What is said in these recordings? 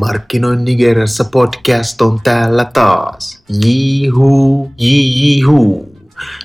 Markkinoin Nigeriassa podcast on täällä taas. Jihu, jihu.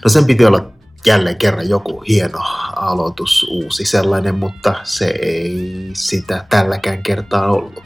No sen piti olla jälleen kerran joku hieno aloitus, uusi sellainen, mutta se ei sitä tälläkään kertaa ollut.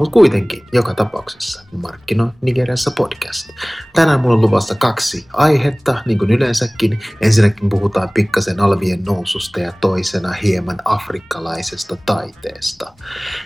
Mutta kuitenkin, joka tapauksessa, Markkino Nigeriassa podcast. Tänään mulla on luvassa kaksi aihetta, niin kuin yleensäkin. Ensinnäkin puhutaan pikkasen alvien noususta ja toisena hieman afrikkalaisesta taiteesta.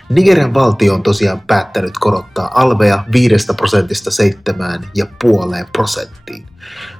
Nigerian valtio on tosiaan päättänyt korottaa alveja 5 prosentista 7,5 prosenttiin.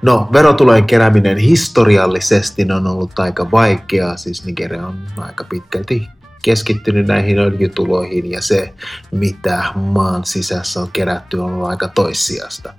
No, verotulojen kerääminen historiallisesti on ollut aika vaikeaa, siis Nigeria on aika pitkälti keskittynyt näihin öljytuloihin ja se, mitä maan sisässä on kerätty, on ollut aika toissijasta.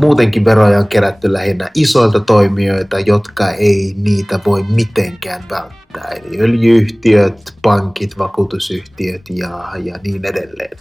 Muutenkin veroja on kerätty lähinnä isoilta toimijoilta, jotka ei niitä voi mitenkään välttää. Eli öljyyhtiöt, pankit, vakuutusyhtiöt ja, ja niin edelleen.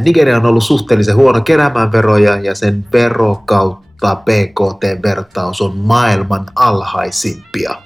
Nigeria on ollut suhteellisen huono keräämään veroja ja sen verokautta mutta PKT-vertaus on maailman alhaisimpia,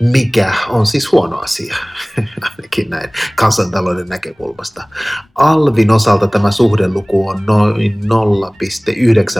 mikä on siis huono asia, ainakin näin kansantalouden näkökulmasta. Alvin osalta tämä suhdeluku on noin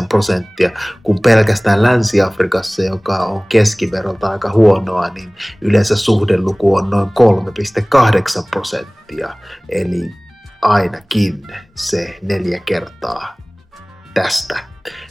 0,9 prosenttia, kun pelkästään Länsi-Afrikassa, joka on keskiverolta aika huonoa, niin yleensä suhdeluku on noin 3,8 prosenttia, eli ainakin se neljä kertaa tästä.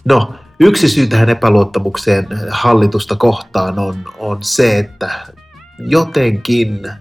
No, Yksi syy tähän epäluottamukseen hallitusta kohtaan on, on se, että jotenkin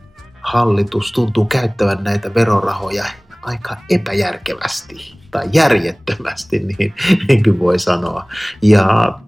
hallitus tuntuu käyttävän näitä verorahoja aika epäjärkevästi tai järjettömästi, niin, niin kuin voi sanoa. Ja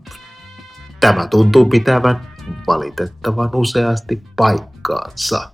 tämä tuntuu pitävän valitettavan useasti paikkaansa.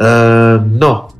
Öö, no,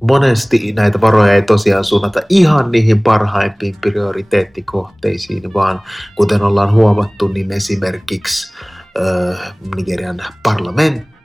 monesti näitä varoja ei tosiaan suunnata ihan niihin parhaimpiin prioriteettikohteisiin, vaan kuten ollaan huomattu, niin esimerkiksi Nigerian parlamentti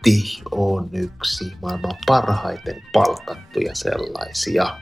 on yksi maailman parhaiten palkattuja sellaisia.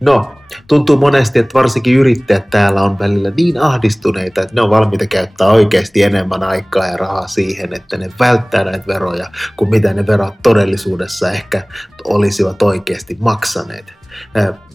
No, tuntuu monesti, että varsinkin yrittäjät täällä on välillä niin ahdistuneita, että ne on valmiita käyttää oikeasti enemmän aikaa ja rahaa siihen, että ne välttää näitä veroja, kuin mitä ne verot todellisuudessa ehkä olisivat oikeasti maksaneet.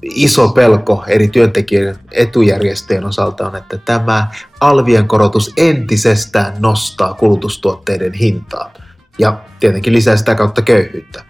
Iso pelko eri työntekijöiden etujärjestöjen osalta on, että tämä alvien korotus entisestään nostaa kulutustuotteiden hintaa ja tietenkin lisää sitä kautta köyhyyttä.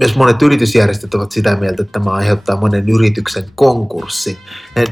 Myös monet yritysjärjestöt ovat sitä mieltä, että tämä aiheuttaa monen yrityksen konkurssin.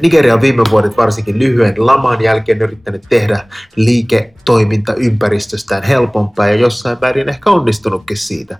Nigeria on viime vuodet varsinkin lyhyen laman jälkeen yrittänyt tehdä liiketoimintaympäristöstään helpompaa ja jossain määrin ehkä onnistunutkin siitä.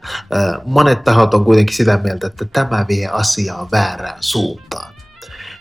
Monet tahot on kuitenkin sitä mieltä, että tämä vie asiaa väärään suuntaan.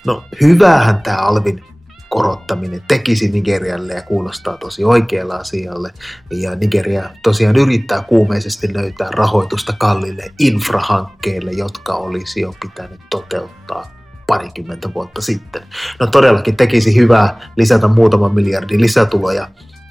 No hyvähän tämä Alvin korottaminen tekisi Nigerialle ja kuulostaa tosi oikealle asialle. Ja Nigeria tosiaan yrittää kuumeisesti löytää rahoitusta kallille infrahankkeille, jotka olisi jo pitänyt toteuttaa parikymmentä vuotta sitten. No todellakin tekisi hyvää lisätä muutaman miljardin lisätuloja,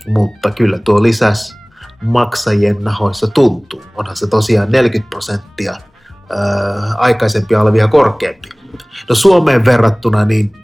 mutta kyllä tuo lisäs maksajien nahoissa tuntuu. Onhan se tosiaan 40 prosenttia aikaisempia olevia korkeampi. No Suomeen verrattuna niin 7,2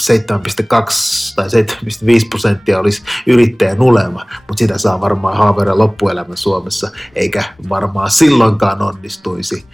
tai 7,5 prosenttia olisi yrittäjän ulema, mutta sitä saa varmaan haaveilla loppuelämän Suomessa, eikä varmaan silloinkaan onnistuisi.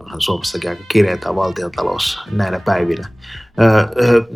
Onhan Suomessakin aika kireetä valtiontalous näinä päivinä.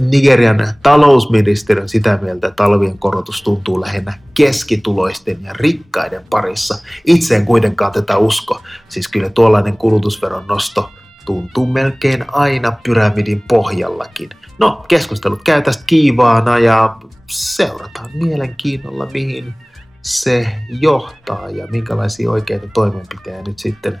Nigerian talousministeri on sitä mieltä, että talvien korotus tuntuu lähinnä keskituloisten ja rikkaiden parissa. Itse en kuitenkaan tätä usko. Siis kyllä tuollainen kulutusveron nosto tuntuu melkein aina pyramidin pohjallakin. No, keskustelut käy tästä kiivaana ja seurataan mielenkiinnolla, mihin se johtaa ja minkälaisia oikeita toimenpiteitä nyt sitten,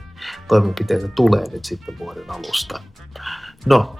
toimenpiteitä tulee nyt sitten vuoden alusta. No,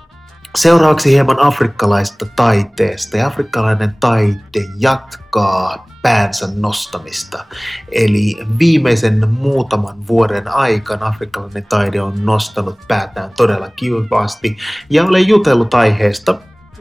seuraavaksi hieman afrikkalaista taiteesta. Ja afrikkalainen taite jatkaa päänsä nostamista. Eli viimeisen muutaman vuoden aikana afrikkalainen taide on nostanut päätään todella kivaasti ja olen jutellut aiheesta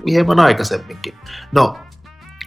hieman aikaisemminkin. No,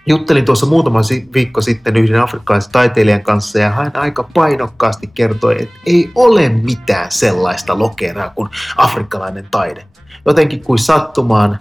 juttelin tuossa muutama viikko sitten yhden afrikkalaisen taiteilijan kanssa ja hän aika painokkaasti kertoi, että ei ole mitään sellaista lokeraa kuin afrikkalainen taide. Jotenkin kuin sattumaan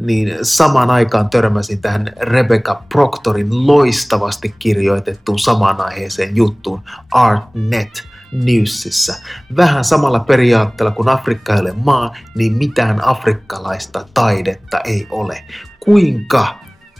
niin samaan aikaan törmäsin tähän Rebecca Proctorin loistavasti kirjoitettuun samaan aiheeseen juttuun Artnet Newsissä. Vähän samalla periaatteella kuin Afrikka ei ole maa, niin mitään afrikkalaista taidetta ei ole. Kuinka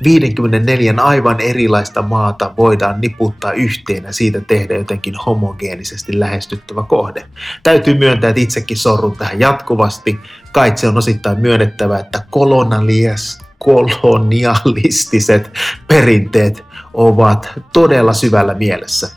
54 aivan erilaista maata voidaan niputtaa yhteen ja siitä tehdä jotenkin homogeenisesti lähestyttävä kohde. Täytyy myöntää, että itsekin sorrun tähän jatkuvasti. Kai se on osittain myönnettävä, että kolonialias, kolonialistiset perinteet ovat todella syvällä mielessä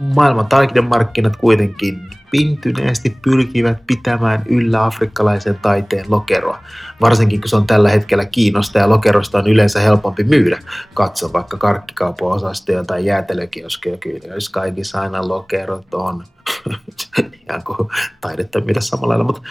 maailman markkinat kuitenkin pintyneesti pyrkivät pitämään yllä afrikkalaisen taiteen lokeroa, varsinkin kun se on tällä hetkellä kiinnosta ja lokerosta on yleensä helpompi myydä. Katso vaikka karkkikaupan osastoja tai jäätelökioskeja, kyllä jos kaikissa aina lokerot on. Ihan kuin taidetta myydä samalla lailla, mutta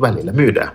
välillä myydään.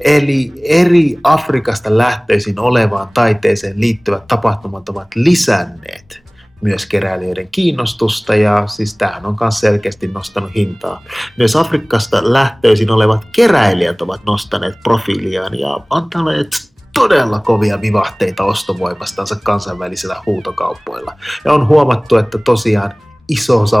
Eli eri Afrikasta lähtöisin olevaan taiteeseen liittyvät tapahtumat ovat lisänneet myös keräilijöiden kiinnostusta ja siis tämähän on myös selkeästi nostanut hintaa. Myös Afrikasta lähtöisin olevat keräilijät ovat nostaneet profiiliaan ja antaneet todella kovia vivahteita ostovoimastansa kansainvälisillä huutokauppoilla. Ja on huomattu, että tosiaan iso osa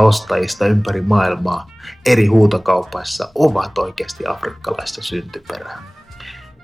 ostajista ympäri maailmaa eri huutokauppaissa ovat oikeasti afrikkalaista syntyperää.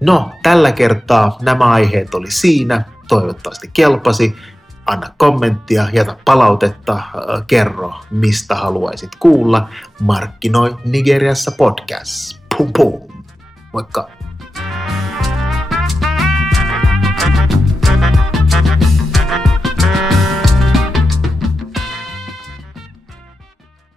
No, tällä kertaa nämä aiheet oli siinä. Toivottavasti kelpasi anna kommenttia, jätä palautetta, äh, kerro mistä haluaisit kuulla. Markkinoi Nigeriassa podcast. Pum pum. Moikka!